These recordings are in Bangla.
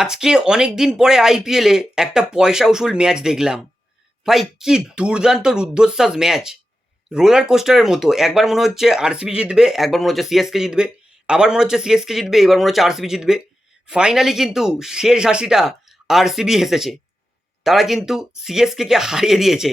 আজকে অনেক দিন পরে আইপিএলে একটা পয়সা উসুল ম্যাচ দেখলাম। ভাই, কি দুর্দান্ত রুদ্ধশ্বাস ম্যাচ। রোলার কোস্টারের মতো। একবার মনে হচ্ছে আরসিবি জিতবে, একবার মনে হচ্ছে সিএসকে জিতবে, আবার মনে হচ্ছে সিএসকে জিতবে, এবার মনে হচ্ছে আরসিবি জিতবে। ফাইনালি কিন্তু শেষ হাসিটা আরসিবি হেসেছে। তারা কিন্তু সিএসকে কে হারিয়ে দিয়েছে।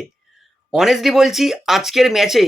অনেস্টলি বলছি, আজকের ম্যাচে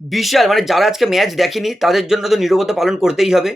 বিশাল মানে যারা আজকে ম্যাচ দেখেনি, তাদের জন্য তো নীরবতা পালন করতেই হবে।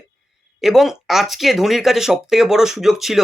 এবং আজকে ধোনির কাছে সব থেকে বড় সুযোগ ছিল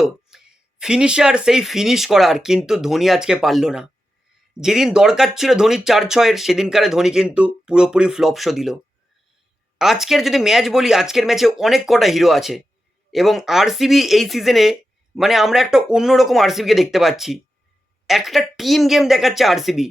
ফিনিশার সেই ফিনিশ করার, কিন্তু ধোনি আজকে পারল না। যেদিন দরকার ছিল ধোনির চার ছয়ের, সেদিনকারে ধোনি কিন্তু পুরোপুরি ফ্লপ শো দিল। আজকের যদি ম্যাচ বলি, আজকের ম্যাচে অনেক কটা হিরো আছে। এবং আরসিবি এই সিজনে মানে আমরা একটা অন্যরকম আরসিবিকে দেখতে পাচ্ছি। একটা টিম গেম দেখাচ্ছে আরসিবি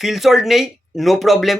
ফিলসল্ট নেই নো প্রবলেম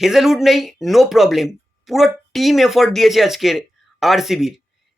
হেজেলউড নেই নো প্রবলেম পুরো টিম এফোর্ট দিয়েছে আজকের আরসিবির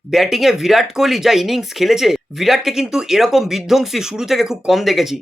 ব্যাটিংয়ে বিরাট কোহলি যা ইনিংস খেলেছে, বিরাটকে কিন্তু এরকম বিধ্বংসী শুরু থেকে খুব কম দেখেছি।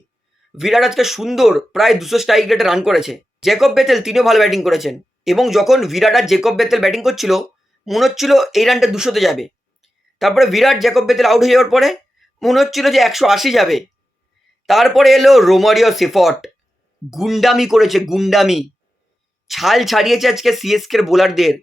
বিরাট আজকে সুন্দর প্রায় দুশো স্ট্রাইক রেটে রান করেছে। জেকব বেতেল তিনিও ভালো ব্যাটিং করেছেন এবং যখন বিরাট আর জেকব বেতেল ব্যাটিং করছিল, মনে হচ্ছিল এই রানটা দুশোতে যাবে। তারপরে বিরাট জেকব বেতেল আউট হয়ে যাওয়ার পরে, মনে হচ্ছিল যে একশো আশি যাবে। তারপরে এলো রোমারিও সিফট গুন্ডামি করেছে, গুন্ডামি। ছাল ছাড়িয়েছে আজকে সিএসকের বোলারদের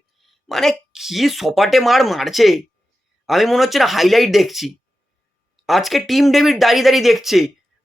মানে কি সপাটে মার মারছে। আমি মনে হচ্ছে না হাইলাইট দেখছি। আজকে টিম ডেভিড দাঁড়িয়ে দাঁড়িয়ে দেখছে।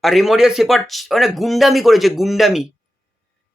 আর রেমোরিয়া সেপার মানে গুন্ডামি করেছে, গুন্ডামি।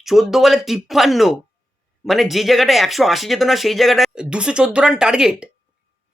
চোদ্দ বলে তিপ্পান্ন। মানে যে জায়গাটা একশো আশি যেত না, সেই জায়গাটা দুশো চোদ্দ রান টার্গেট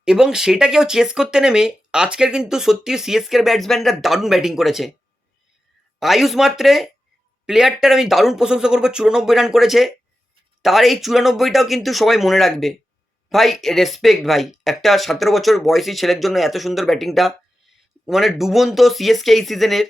এবং সেটা কেউ চেস করতে নেমে আজকের কিন্তু সত্যি সিএসকের ব্যাটসম্যানরা দারুণ ব্যাটিং করেছে। আয়ুষ মাত্রে প্লেয়ারটার আমি দারুণ প্রশংসা করব, চুরানব্বই রান করেছে। তার এই চুরানব্বইটাও কিন্তু সবাই মনে রাখবে। ভাই রেসপেক্ট ভাই। একটা সতেরো বছর বয়সী ছেলের জন্য এত সুন্দর ব্যাটিংটা মানে ডুবন্ত সিএসকে এই সিজনের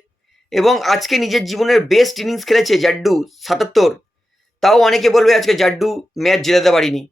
এবং আজকে নিজের জীবনের বেস্ট ইনিংস খেলেছে জাড্ডু সাতাত্তর। তাও অনেকে বলবে আজকে জাড্ডু ম্যাচ জেতাতে পারিনি।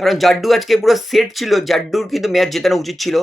কারণ জাড্ডু আজকে পুরো সেট ছিল, জাড্ডুর কিন্তু ম্যাচ জেতানো উচিত ছিল।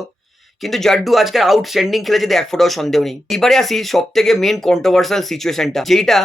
কিন্তু জাড্ডু আজকে আউটস্ট্যান্ডিং খেলেছে এক ফোটাও সন্দেহ নেই। এবারে আসি সব থেকে মেন কন্ট্রোভার্সাল সিচুয়েশনটা যেইটা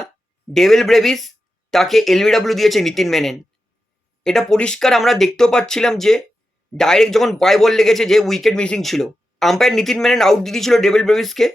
ডেভেল ব্রেভিস তাকে এলবিডাব্লিউ দিয়েছে নিতিন মেনেন। এটা পরিষ্কার আমরা দেখতেও পাচ্ছিলাম যে ডাইরেক্ট যখন বয় বল লেগেছে যে উইকেট মিসিং ছিল। আম্পায়ার নিতিন মেনন আউট দিয়ে দিয়েছিল ডেভিল ব্রেভিসকে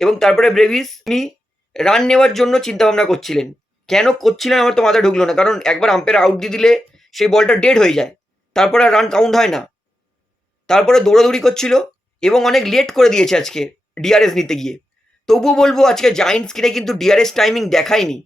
এবং তারপরে ব্রেভিস তিনি রান নেওয়ার জন্য চিন্তা ভাবনা করছিলেন। কেন করছিলেন আমার তো মাথায় ঢুকলো না, কারণ একবার আম্পায়ার আউট দিয়ে দিলে সেই বলটা ডেড হয়ে যায়। তারপরে আর রান কাউন্ট হয় না। তারপরে দৌড়াদৌড়ি করছিল এবং অনেক লেট করে দিয়েছে আজকে ডিআরএস নিতে গিয়ে। তবুও বলব আজকে জায়েন্টস কিনে কিন্তু ডিআরএস টাইমিং দেখায়নি।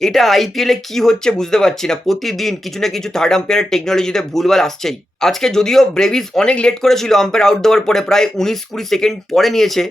এটা আইপিএলে কি হচ্ছে বুঝতে পারছি না। প্রতিদিন কিছু না কিছু থার্ড আম্পায়ারের টেকনোলজিতে ভুলভাল আসছেই। আজকে যদিও ব্রেভিস অনেক লেট করেছিল আম্পায়ার আউট দেওয়ার পরে প্রায় উনিশ কুড়ি সেকেন্ড পরে নিয়েছে,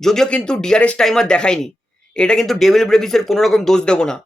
যদিও কিন্তু ডিআরএস টাইমার দেখায়নি। এটা কিন্তু ডেভিল ব্রেভিসের কোনো রকম দোষ দেবো না।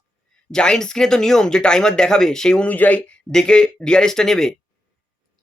জায়েন্ট স্ক্রিনে তো নিয়ম যে টাইমার দেখাবে, সেই অনুযায়ী দেখে ডিআরএসটা নেবে।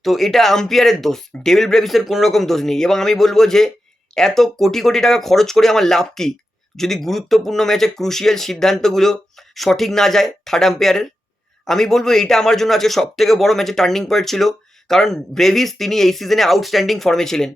তো এটা আম্পায়ারের দোষ ডেভিল ব্রেভিসের কোনো রকম দোষ নেই। এবং আমি বলব যে, এত কোটি কোটি টাকা খরচ করে আমার লাভ কি? যদি গুরুত্বপূর্ণ ম্যাচে ক্রুশিয়াল সিদ্ধান্তগুলো সঠিক না যায় থার্ড আম্পায়ারের আমি বলব এটা আমার জন্য আজকে সব থেকে বড় ম্যাচে টার্নিং পয়েন্ট ছিল। কারণ ব্রেভিস তিনি এই সিজনে আউটস্ট্যান্ডিং ফর্মে ছিলেন।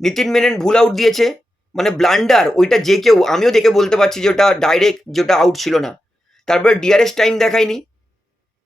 নিতিন মেনন ভুল আউট দিয়েছে। মানে ব্লান্ডার ওইটা যে কেউ, আমিও দেখে বলতে পারছি যে ওটা ডাইরেক্ট যেটা আউট ছিল না। তারপরে ডিআরএস টাইম দেখায়নি।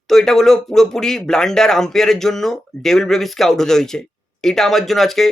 তো এটা হলো পুরোপুরি ব্লান্ডার আম্পায়ারের জন্য ডেভিল ব্রেভিসকে আউট হতে হয়েছে। এটা আমার জন্য আজকে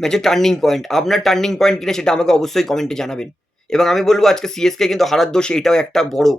ম্যাচের টার্নিং পয়েন্ট আপনার টার্নিং পয়েন্ট কিনে সেটা আমাকে অবশ্যই কমেন্টে জানাবেন। এবং আমি বলব আজকে সিএসকে কিন্তু হারার দোষ, এটাও একটা বড়।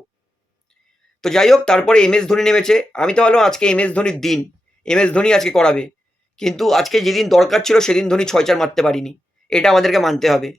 তো যাই হোক, তারপরে এম এস ধোনি নেমেছে। আমি তো ভাবলাম আজকে এম এস ধোনির দিন। এম এস ধোনি আজকে করাবে। কিন্তু আজকে যেদিন দরকার ছিল, সেদিন ধোনি ছয় চার মারতে পারিনি। এটা আমাদেরকে মানতে হবে।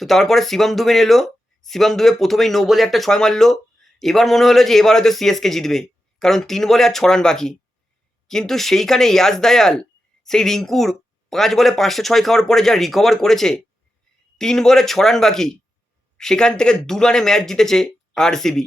তো তারপরে শিবম দুবে এলো। শিবম দুবে প্রথমেই নো বলে একটা ছয় মারলো। এবার মনে হলো যে এবার হয়তো সিএসকে জিতবে। কারণ তিন বলে আর ছ রান বাকি। কিন্তু সেইখানে ইয়াজ দায়াল, সেই রিঙ্কুর পাঁচ বলে পাঁচটা ছয় খাওয়ার পরে যা রিকভার করেছে, তিন বলে ছ রান বাকি। সেখান থেকে দু রানে ম্যাচ জিতেছে আরসিবি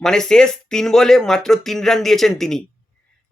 মানে শেষ তিন বলে মাত্র তিন রান দিয়েছেন তিনি।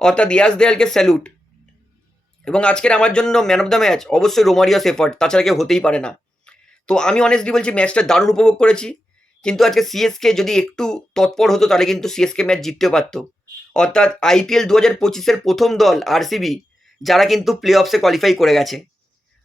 অর্থাৎ ইয়াস দেয়ালকে স্যালুট এবং আজকের আমার জন্য ম্যান অফ দ্য ম্যাচ অবশ্যই রোমারিয়াস এফার্ট তাছাড়া কেউ হতেই পারে না। তো আমি অনেস্টলি বলছি ম্যাচটা দারুণ উপভোগ করেছি। কিন্তু আজকে সিএসকে যদি একটু তৎপর হতো, তাহলে কিন্তু সিএসকে ম্যাচ জিততেও পারতো। অর্থাৎ আইপিএল দু হাজার পঁচিশের প্রথম দল আরসিবি যারা কিন্তু প্লে অফসে কোয়ালিফাই করে গেছে।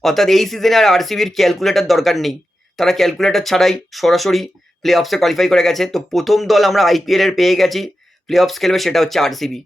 অর্থাৎ এই সিজনে আর আরসিবির ক্যালকুলেটর দরকার নেই। তারা ক্যালকুলেটর ছাড়াই সরাসরি প্লে অফসে কোয়ালিফাই করে গেছে। তো প্রথম দল আমরা আইপিএল এর পেয়ে গেছি। প্লে অফস খেলবে সেটা হচ্ছে RCB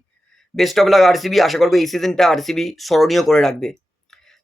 best of luck RCB আশা করব এই সিজনটা আরসিবি স্মরণীয় করে রাখবে।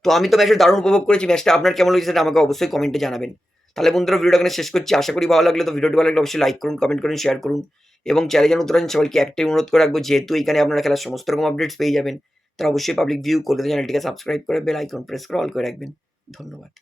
তো আমি তো ম্যাচটা দারুণ উপভোগ করেছি ম্যাচটা আপনার কেমন লেগেছে সেটা আমাকে অবশ্যই কমেন্টে জানাবেন। তাহলে বন্ধুরা ভিডিওটা এখানে শেষ করছি। আশা করি ভালো লাগলে। তো ভিডিওটি ভালো লাগলে অবশ্যই লাইক করুন কমেন্ট করুন শেয়ার করুন। এবং চ্যানেল নতুন আছেন, সবাইকে একটাই অনুরোধ করে রাখব, যেহেতু এখানে আপনারা খেলার সমস্ত রকম আপডেটস পেয়ে যাবেন, তারা অবশ্যই পাবলিক ভিউ কলকাতা চ্যানেলটিকে সাবস্ক্রাইব করে বেল আইকন প্রেস করে অল করে রাখবেন। ধন্যবাদ।